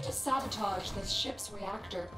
To sabotage the ship's reactor.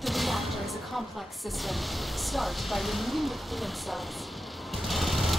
The reactor is a complex system. Start by removing the coolant cells.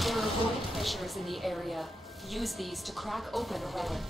There are void fissures in the area. Use these to crack open a relic.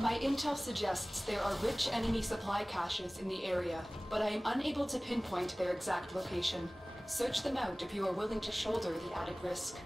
My intel suggests there are rich enemy supply caches in the area, but I am unable to pinpoint their exact location. Search them out if you are willing to shoulder the added risk.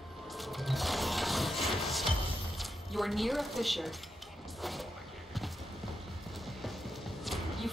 You're near a fissure.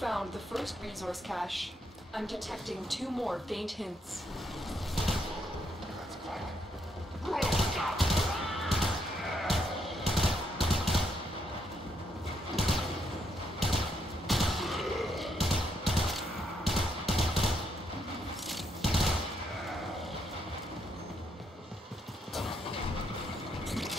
Found the first resource cache. I'm detecting two more faint hints.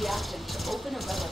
Reactant to open a relic.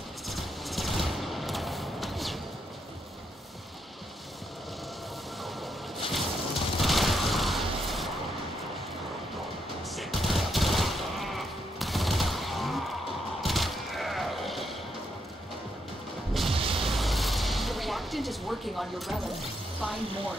The reactant is working on your relic. Find more.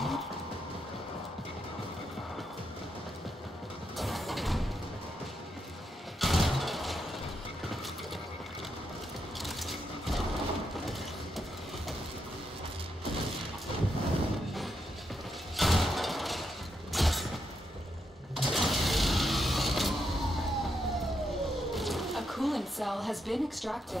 Has been extracted.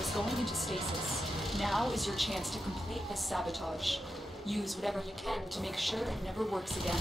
Is going into stasis. Now is your chance to complete this sabotage. Use whatever you can to make sure it never works again.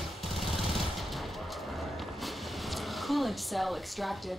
Coolant cell extracted.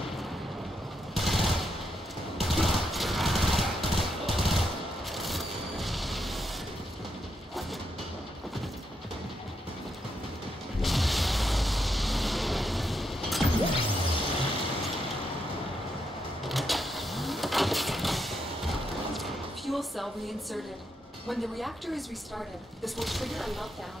Cell reinserted. When the reactor is restarted, this will trigger a meltdown.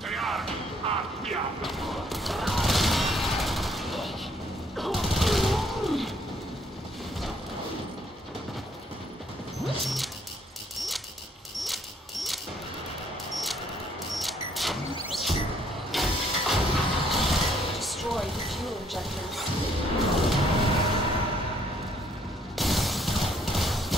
Triarch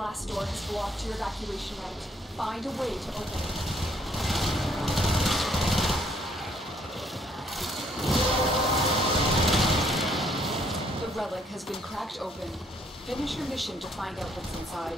blast door has blocked your evacuation route. Find a way to open it. The relic has been cracked open. Finish your mission to find out what's inside.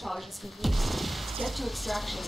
Sabotage is complete. Get to extraction.